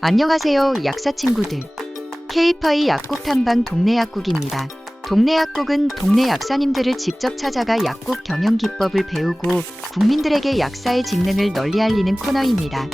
안녕하세요, 약사 친구들. K-파이 약국 탐방 동네 약국입니다. 동네 약국은 동네 약사님들을 직접 찾아가 약국 경영 기법을 배우고 국민들에게 약사의 직능을 널리 알리는 코너입니다.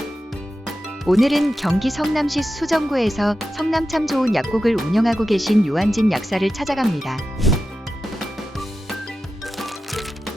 오늘은 경기 성남시 수정구에서 성남 참 좋은 약국을 운영하고 계신 유한진 약사를 찾아갑니다.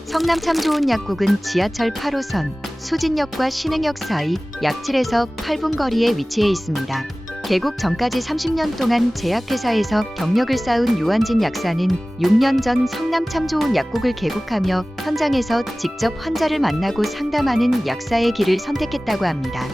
성남 참 좋은 약국은 지하철 8호선 수진역과 신흥역 사이 약 7에서 8분 거리에 위치해 있습니다. 개국 전까지 30년 동안 제약회사에서 경력을 쌓은 유한진 약사는 6년 전 성남 참 좋은 약국을 개국하며 현장에서 직접 환자를 만나고 상담하는 약사의 길을 선택했다고 합니다.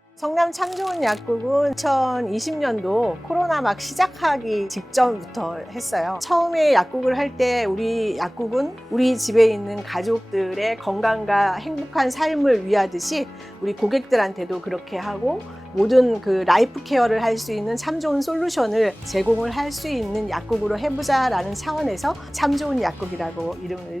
성남 참 좋은 약국은 2020년도 코로나 막 시작하기 직전부터 했어요. 처음에 약국을 할 때 우리 약국은 우리 집에 있는 가족들의 건강과 행복한 삶을 위하듯이 우리 고객들한테도 그렇게 하고 모든 그 라이프 케어를 할 수 있는 참 좋은 솔루션을 제공을 할 수 있는 약국으로 해보자라는 차원에서 참 좋은 약국이라고 이름을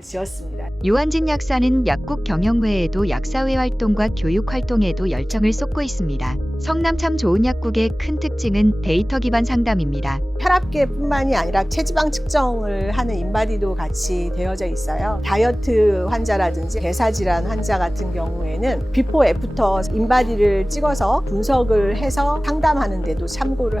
지었습니다. 유한진 약사는 약국 경영 외에도 약사회 활동과 교육 활동에도 열정을 쏟고 있습니다. 성남 참 좋은 약국의 큰 특징은 데이터 기반 상담입니다. 혈압계뿐만이 아니라 체지방 측정을 하는 인바디도 같이 되어져 있어요. 다이어트 환자라든지 대사질환 환자 같은 경우에는 비포 애프터 인바디를 찍어서 분석을 해서 상담하는 데도 참고를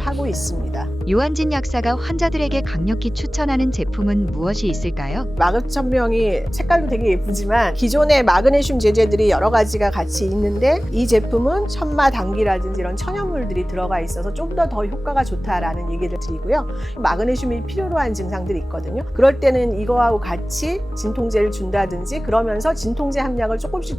하고 있습니다. 유한진 약사가 환자들에게 강력히 추천하는 제품은 무엇이 있을까요? 마그천명이 색깔도 되게 예쁘지만 기존의 마그네슘 제제들이 여러 가지가 같이 있는데 이 제품은 천마 당기라든지 이런 천연물들이 들어가 있어서 좀 더더 효과가 좋다라는 얘기를 드리고요. 마그네슘이 필요로 한 증상들이 있거든요. 그럴 때는 이거하고 같이 진통제를 준다든지 그러면서 진통제 함량을 조금씩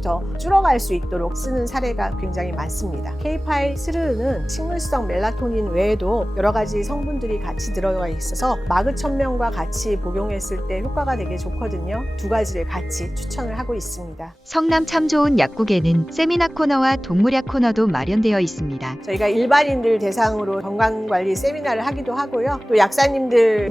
더 줄어갈 수 있도록 쓰는 사례가 굉장히 많습니다. K-파이 스르는 식물성 멜라토닌 외에도 여러 가지 성분들이 같이 들어가 있어서 마그 천명과 같이 복용했을 때 효과가 되게 좋거든요. 두 가지를 같이 추천을 하고 있습니다. 성남 참 좋은 약국에는 세미나 코너와 동물약 코너도 마련되어 있습니다. 저희가 일반인들 대상으로 건강관리 세미나를 하기도 하고 요. 또 약사님들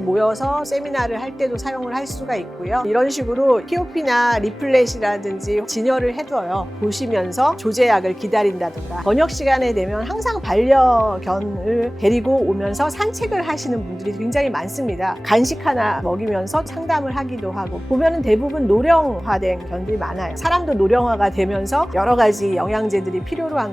모여서 세미나를 할 때도 사용을 할 수가 있고요. 이런 식으로 POP나 리플렛이라든지 진열을 해둬요. 보시면서 조제약을 기다린다든가 저녁 시간에 되면 항상 반려견을 데리고 오면서 산책을 하시는 분들이 굉장히 많습니다. 간식 하나 먹이면서 상담을 하기도 하고 보면은 대부분 노령화된 견들이 많아요. 사람도 노령화가 되면서 여러 가지 영양제들이 필요로 한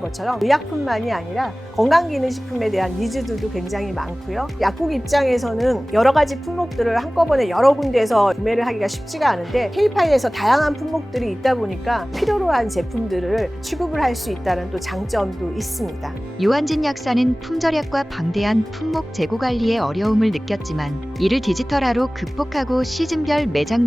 것처럼 의약품만이 아니라 건강기능식품에 대한 니즈들도 굉장히 많고요. 약국 입장에서는 여러 가지 품목들을 한꺼번에 여러 군데에서 구매를 하기가 쉽지가 않은데 K-파이에서 다양한 품목들이 있다 보니까 필요로 한 제품들을 취급을 할 수 있다는 또 장점도 있습니다. 유한진 약사는 품절약과 방대한 품목 재고 관리에 어려움을 느꼈지만 이를 디지털화로 극복하고 시즌별 매장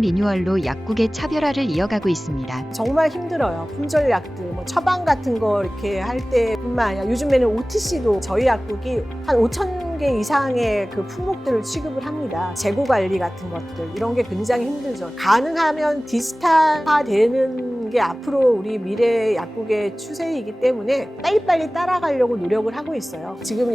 리뉴얼로 약국의 차별화를 이어가고 있습니다. 정말 힘들어요. 품절약들, 뭐 처방 같은 거 이렇게 할 때뿐만 아니라 요즘에는 OTC도 저희 약국이 한 5천 개 이상의 그 품목들을 취급을 합니다. 재고 관리 같은 것들 이런 게 굉장히 힘들죠. 가능하면 디지털화되는 게 앞으로 우리 미래 약국의 추세이기 때문에 빨리빨리 따라가려고 노력을 하고 있어요. 지금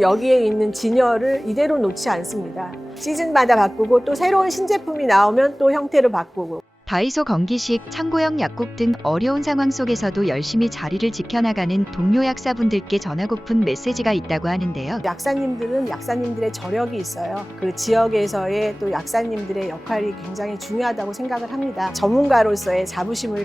여기에 있는 진열을 이대로 놓지 않습니다. 시즌마다 바꾸고 또 새로운 신제품이 나오면 또 형태를 바꾸고 다이소 건기식, 창고형 약국 등 어려운 상황 속에서도 열심히 자리를 지켜나가는 동료 약사분들께 전하고픈 메시지가 있다고 하는데요. 약사님들은 약사님들의 저력이 있어요. 그 지역에서의 또 약사님들의 역할이 굉장히 중요하다고 생각을 합니다. 전문가로서의 자부심을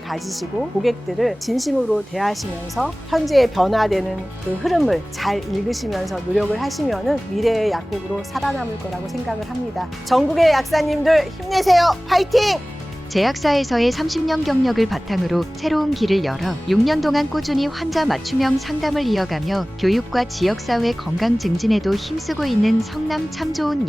가지시고 고객들을 진심으로 대하시면서 현재의 변화되는 그 흐름을 잘 읽으시면서 노력을 하시면은 미래의 약국으로 살아남을 거라고 생각을 합니다. 전국의 약사님들 힘내세요. 파이팅! 제약사에서의 30년 경력을 바탕으로 새로운 길을 열어 6년 동안 꾸준히 환자 맞춤형 상담을 이어가며 교육과 지역사회 건강 증진에도 힘쓰고 있는 성남 참 좋은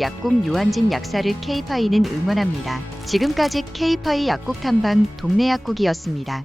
약국 유한진 약사를 K-파이는 응원합니다. 지금까지 K-파이 약국 탐방 동네 약국이었습니다.